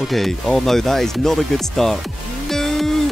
Okay. Oh no, that is not a good start. No.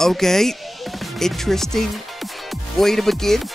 Okay. Interesting way to begin.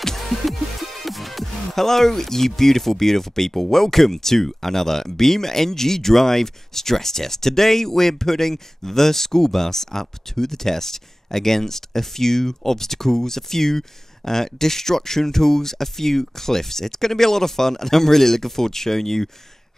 Hello, you beautiful, beautiful people. Welcome to another BeamNG Drive stress test. Today we're putting the school bus up to the test against a few obstacles, a few uh, destruction tools, a few cliffs. It's going to be a lot of fun, and I'm really looking forward to showing you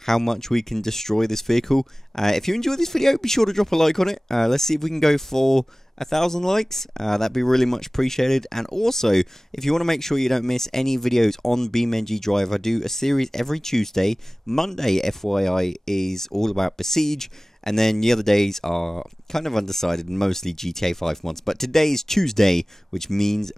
how much we can destroy this vehicle. Uh, if you enjoyed this video, be sure to drop a like on it. Uh, let's see if we can go for a thousand likes. Uh, that'd be really much appreciated. And also, if you want to make sure you don't miss any videos on BeamNG Drive, I do a series every Tuesday. Monday, FYI, is all about Besiege. And then the other days are kind of undecided, mostly GTA 5 mods. But today is Tuesday, which means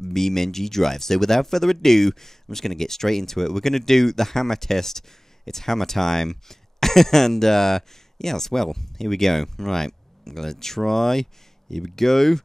BeamNG Drive. So without further ado, I'm just going to get straight into it. We're going to do the hammer test it's hammer time. and, uh, yes, well, here we go. Right, I'm going to try. Here we go.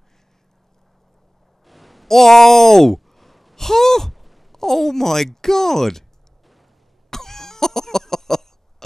Oh! Oh! Oh my god!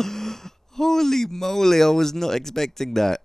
Holy moly, I was not expecting that.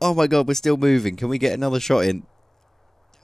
Oh my god, we're still moving. Can we get another shot in?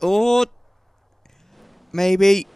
Oh! Maybe.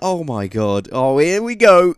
Oh my god. Oh, here we go.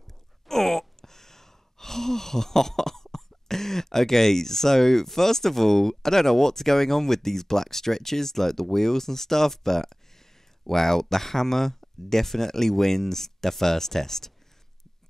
Okay, so first of all, I don't know what's going on with these black stretches, like the wheels and stuff, but wow, the hammer definitely wins the first test.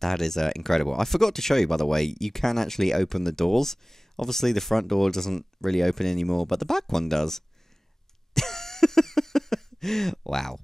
That is uh, incredible. I forgot to show you, by the way, you can actually open the doors. Obviously, the front door doesn't really open anymore, but the back one does. wow.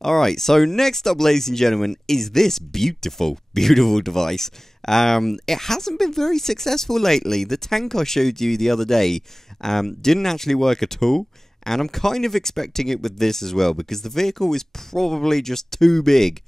Alright, so next up, ladies and gentlemen, is this beautiful, beautiful device. Um, it hasn't been very successful lately. The tank I showed you the other day um, didn't actually work at all, and I'm kind of expecting it with this as well, because the vehicle is probably just too big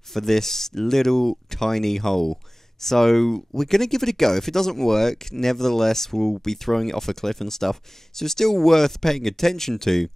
for this little tiny hole. So we're going to give it a go. If it doesn't work, nevertheless, we'll be throwing it off a cliff and stuff. So it's still worth paying attention to.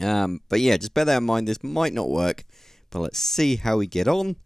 Um, but yeah, just bear that in mind. This might not work, but let's see how we get on.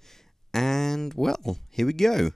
And well, here we go.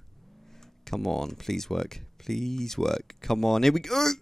Come on, please work. Please work. Come on, here we go.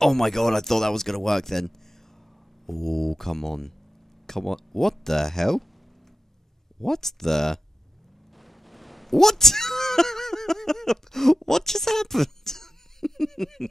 Oh my god, I thought that was going to work then. Oh, come on. Come on. What the hell? What the... What? what just happened?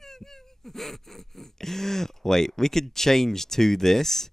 Wait, we could change to this,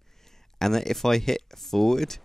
and if I hit forward,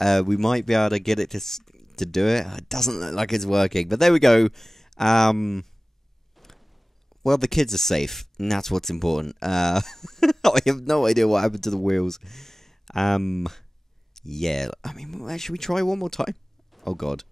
uh, we might be able to get it to to do it. It doesn't look like it's working, but there we go. Um, well, the kids are safe, and that's what's important. Uh, I have no idea what happened to the wheels. Um, yeah, I mean, should we try one more time? Oh God.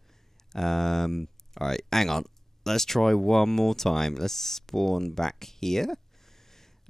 Um, all right, hang on. Let's try one more time. Let's spawn back here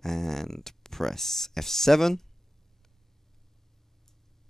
and press F7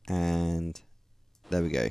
and there we go.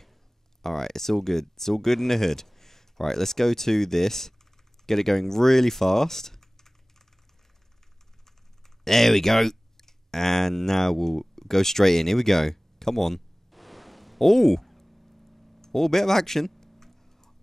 Alright, it's all good. It's all good in the hood. All right, let's go to this. Get it going really fast. There we go. And now we'll go straight in. Here we go. Come on. Oh! Oh, bit of action.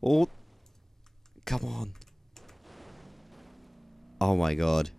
Oh, Come on. Oh my god.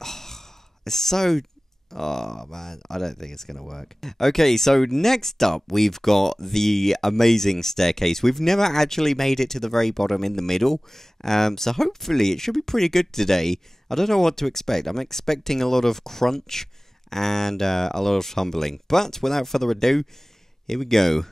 it's so... Oh man, I don't think it's going to work. Okay, so next up we've got the amazing staircase. We've never actually made it to the very bottom in the middle, um, so hopefully it should be pretty good today. I don't know what to expect. I'm expecting a lot of crunch and uh, a lot of tumbling. But without further ado, here we go.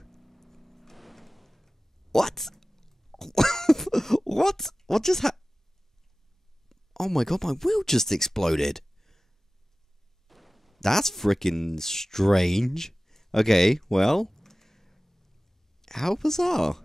What? what? What just happened? Oh my god, my wheel just exploded. That's freaking strange. Okay, well. How bizarre.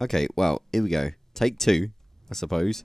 Okay, well, here we go. Take two, I suppose.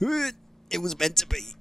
It was meant to be.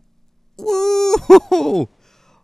Whoa!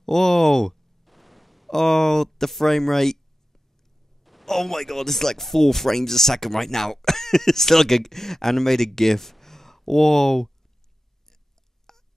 Whoa! Oh, the frame rate oh my god, it's like four frames a second right now. it's like an animated GIF. Whoa.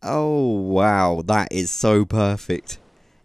Oh wow, that is so perfect.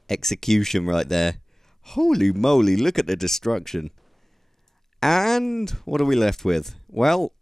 Execution right there. Holy moly, look at the destruction. And what are we left with? Well,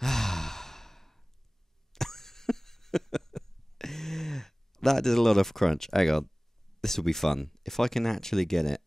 that did a lot of crunch. Hang on. This will be fun. If I can actually get it.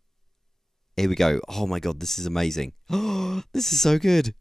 Here we go. Oh my god, this is amazing. This is so good.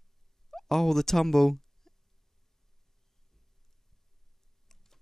Oh, the tumble.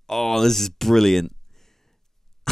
Oh, this is brilliant.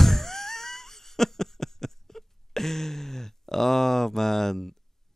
oh man.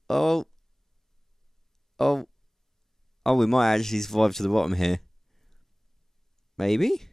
Oh. Oh. Oh, we might actually survive to the bottom here. Maybe?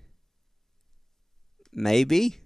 Maybe?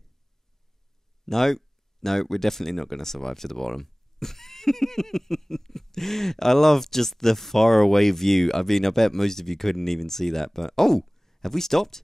No. No, we're definitely not going to survive to the bottom. I love just the far away view. I mean, I bet most of you couldn't even see that, but oh, have we stopped?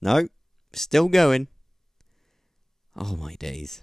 No, still going. Oh my days.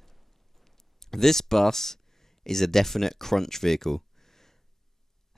This bus is a definite crunch vehicle.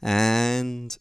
And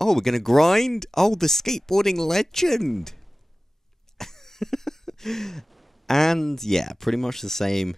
oh, we're going to grind. Oh, the skateboarding legend. and yeah, pretty much the same.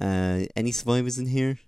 Uh, any survivors in here?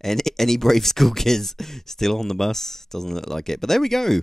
Any any brave school kids still on the bus? Doesn't look like it, but there we go.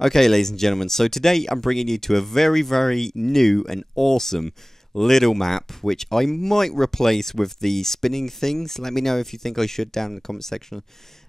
Okay, ladies and gentlemen, so today I'm bringing you to a very, very new and awesome little map, which I might replace with the spinning things. Let me know if you think I should down in the comment section.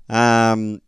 Um,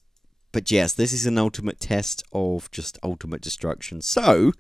but yes, this is an ultimate test of just ultimate destruction. So,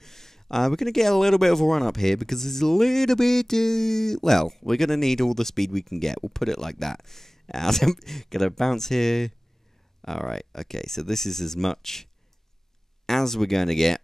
uh, we're going to get a little bit of a run up here because it's a little bit, uh, well, we're going to need all the speed we can get. We'll put it like that. I'm going to bounce here. Alright, okay, so this is as much as we're going to get.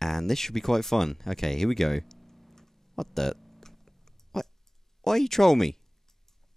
And this should be quite fun. Okay, here we go. What the? What? Why are you trolling me?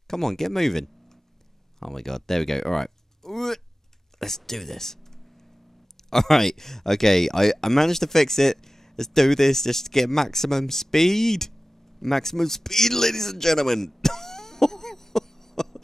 Come on, get moving. Oh my god, there we go. Alright. Let's do this. Alright, okay, I, I managed to fix it. Let's do this just to get maximum speed. Maximum speed, ladies and gentlemen.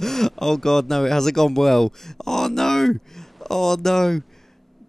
oh god, no, it hasn't gone well. Oh no. Oh no.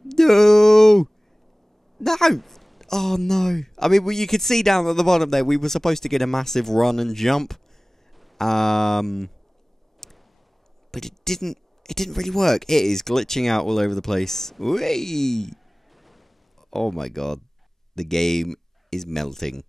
No. No. Oh no. I mean, well, you could see down at the bottom there, we were supposed to get a massive run and jump. Um. But it didn't. It didn't really work. It is glitching out all over the place. Whee! Oh my god. The game is melting.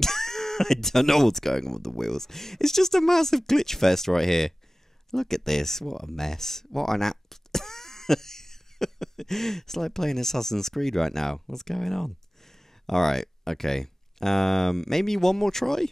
I don't know what's going on with the wheels. It's just a massive glitch fest right here. Look at this. What a mess. What an app. it's like playing Assassin's Creed right now. What's going on? Alright, okay. Um, maybe one more try?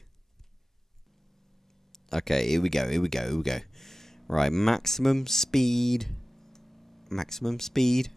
Okay, here we go, here we go, here we go. Right, maximum speed. Maximum speed.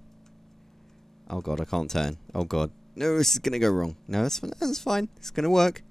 Oh god, I can't turn. Oh god. No, this is gonna go wrong. No, that's fine. That's fine. It's gonna work.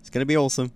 It's gonna be awesome.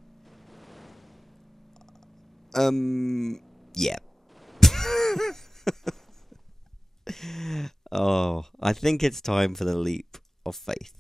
Um, yeah. oh, I think it's time for the leap of faith.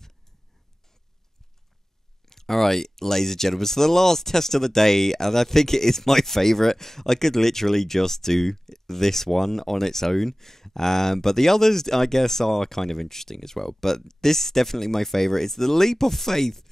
Alright, ladies and gentlemen, so the last test of the day, and I think it is my favourite. I could literally just do this one on its own, um, but the others, I guess, are kind of interesting as well. But this is definitely my favourite. It's the leap of faith,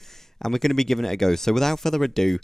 and we're going to be giving it a go. So without further ado,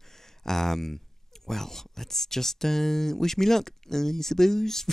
um, well, let's just uh, wish me luck, I suppose.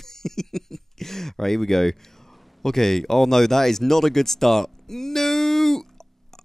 right, here we go. Okay, oh no, that is not a good start. No!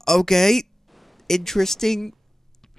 Okay, interesting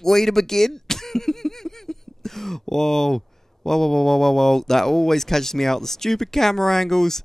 way to begin. whoa. Whoa, whoa, whoa, whoa, whoa. That always catches me out. The stupid camera angles.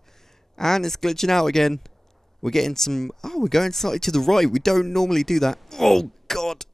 And it's glitching out again. We're getting some... Oh, we're going slightly to the right. We don't normally do that. Oh, God.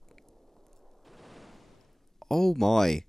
Oh, my.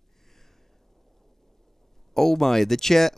Oh, my. The chair...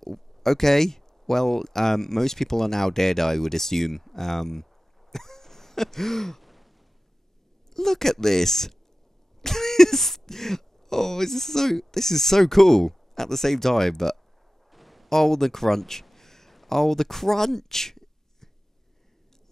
Okay. Well, um, most people are now dead, I would assume. Um... Look at this. oh, this is so this is so cool at the same time, but oh the crunch. Oh the crunch.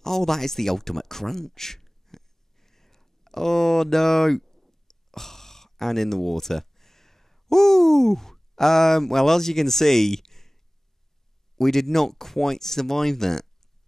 Oh, that is the ultimate crunch. Oh no. and in the water. Woo! Um, well, as you can see, we did not quite survive that.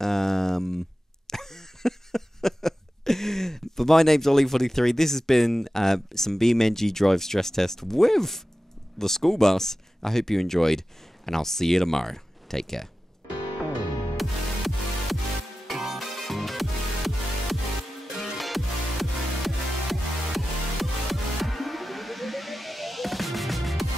Um, but my name's Olli43. This has been uh, some BeamNG Drive stress test with the school bus. I hope you enjoyed, and I'll see you tomorrow. Take care.